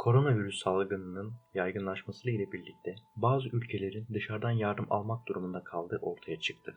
Koronavirüs salgınının yaygınlaşması ile birlikte bazı ülkelerin dışarıdan yardım almak durumunda kaldığı ortaya çıktı.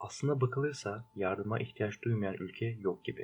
Aslına bakılırsa yardıma ihtiyaç duymayan ülke yok gibi.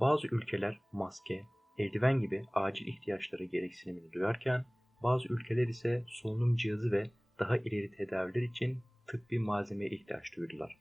Bazı ülkeler maske, eldiven gibi acil ihtiyaçları gereksinimini duyarken bazı ülkeler ise solunum cihazı ve daha ileri tedaviler için tıbbi malzemeye ihtiyaç duydular.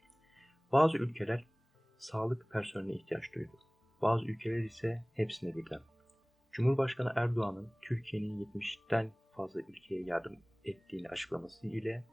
Bazı ülkeler sağlık personeline ihtiyaç duydu. Bazı ülkeler ise hepsine birden. Cumhurbaşkanı Erdoğan'ın Türkiye'nin 70'ten fazla ülkeye yardım ettiğini açıklaması ile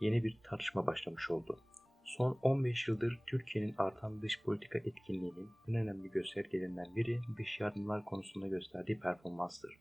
yeni bir tartışma başlamış oldu. Son 15 yıldır Türkiye'nin artan dış politika etkinliğinin en önemli göstergelerinden biri dış yardımlar konusunda gösterdiği performanstır.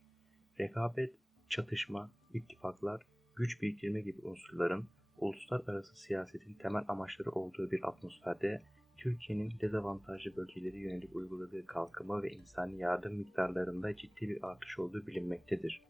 Rekabet, çatışma, ittifaklar, güç biriktirme gibi unsurların uluslararası siyasetin temel amaçları olduğu bir atmosferde Türkiye'nin dezavantajlı bölgelere yönelik uyguladığı kalkınma ve insani yardım miktarlarında ciddi bir artış olduğu bilinmektedir.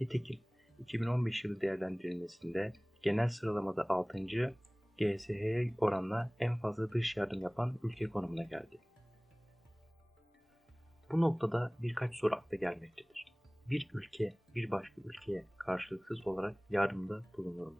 Nitekim 2015 yılı değerlendirilmesinde genel sıralamada 6. GSH'ye oranla en fazla dış yardım yapan ülke konumuna geldi. Bu noktada birkaç soru akla gelmektedir. Bir ülke bir başka ülkeye karşılıksız olarak yardımda bulunur mu?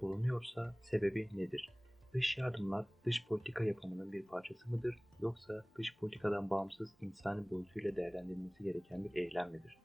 Bulunuyorsa sebebi nedir? Dış yardımlar dış politika yapımının bir parçası mıdır yoksa dış politikadan bağımsız insani boyutuyla değerlendirilmesi gereken bir eylem midir?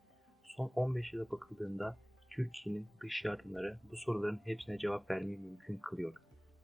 Son 15 yıla bakıldığında Türkiye'nin dış yardımları bu soruların hepsine cevap vermeyi mümkün kılıyor.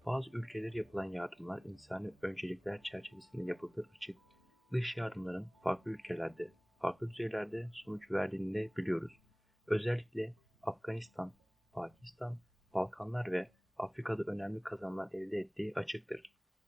Bazı ülkelere yapılan yardımlar insani öncelikler çerçevesinde yapıldığı açık. Dış yardımların farklı ülkelerde, farklı düzeylerde sonuç verdiğini de biliyoruz. Özellikle Afganistan, Pakistan, Balkanlar ve Afrika'da önemli kazanımlar elde ettiği açıktır.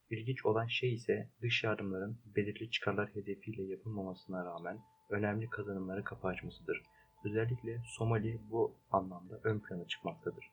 İlginç olan şey ise dış yardımların belirli çıkarlar hedefiyle yapılmamasına rağmen önemli kazanımlara kapı açmasıdır. Özellikle Somali bu anlamda ön plana çıkmaktadır.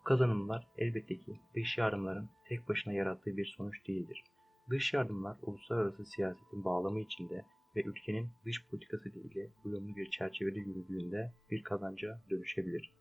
Bu kazanımlar elbette ki dış yardımların tek başına yarattığı bir sonuç değildir. Dış yardımlar uluslararası siyasetin bağlamı içinde ve ülkenin dış politikası ile uyumlu bir çerçevede yürüdüğünde bir kazanca dönüşebilir.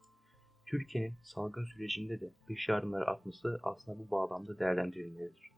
Türkiye'nin salgın sürecinde de dış yardımları atması aslında bu bağlamda değerlendirilmelidir.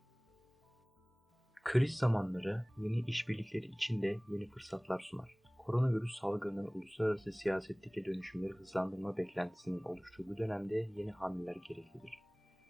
Kriz zamanları yeni işbirlikleri için de yeni fırsatlar sunar. Koronavirüs salgınının uluslararası siyasetteki dönüşümleri hızlandırma beklentisinin oluştuğu bu dönemde yeni hamleler gereklidir.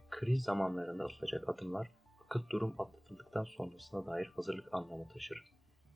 Kriz zamanlarında atılacak adımlar akıt durum atlatıldıktan sonrasına dair hazırlık anlamı taşır.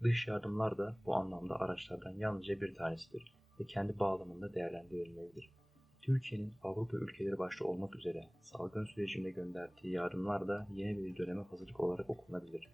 Dış yardımlar da bu anlamda araçlardan yalnızca bir tanesidir ve kendi bağlamında değerlendirilmelidir. Türkiye'nin Avrupa ülkeleri başta olmak üzere salgın sürecinde gönderdiği yardımlar da yeni bir döneme hazırlık olarak okunabilir.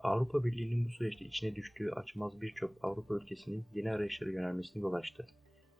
Avrupa Birliği'nin bu süreçte içine düştüğü açmaz birçok Avrupa ülkesinin yeni arayışlara yönelmesine yol açtı.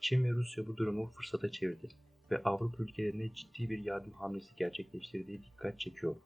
Çin ve Rusya bu durumu fırsata çevirdi ve Avrupa ülkelerine ciddi bir yardım hamlesi gerçekleştirdiği dikkat çekiyor.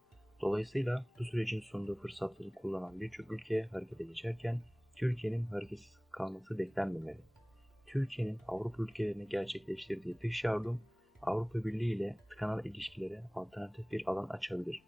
Dolayısıyla bu sürecin sonunda fırsatları kullanan birçok ülke harekete geçerken Türkiye'nin hareketsiz kalması beklenmemeli. Türkiye'nin Avrupa ülkelerine gerçekleştirdiği dış yardım Avrupa Birliği ile tıkanan ilişkilere alternatif bir alan açabilir.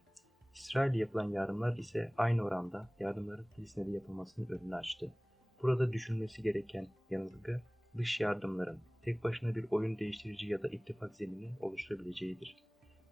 İsrail'e yapılan yardımlar ise aynı oranda yardımların Filistin'e de yapılmasının önünü açtı. Burada düşünülmesi gereken yanılgı dış yardımların tek başına bir oyun değiştirici ya da ittifak zemini oluşturabileceğidir.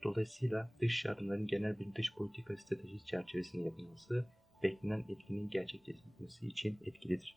Dolayısıyla dış yardımların genel bir dış politika stratejisi çerçevesinde yapılması beklenen etkinin gerçekleştirilmesi için etkilidir.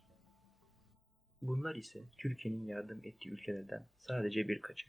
Bunlar ise Türkiye'nin yardım ettiği ülkelerden sadece birkaçı.